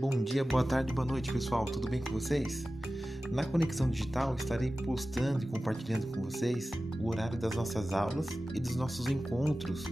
Bom dia, boa tarde, boa noite, pessoal. Tudo bem com vocês? Na Conexão Digital estarei postando e compartilhando com vocês o horário das nossas aulas e dos nossos encontros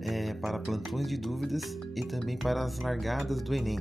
é, para plantões de dúvidas e também para as largadas do Enem.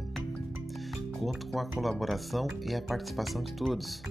Conto com a colaboração e a participação de todos.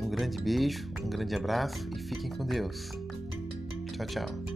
Um grande beijo, um grande abraço e fiquem com Deus. Tchau, tchau.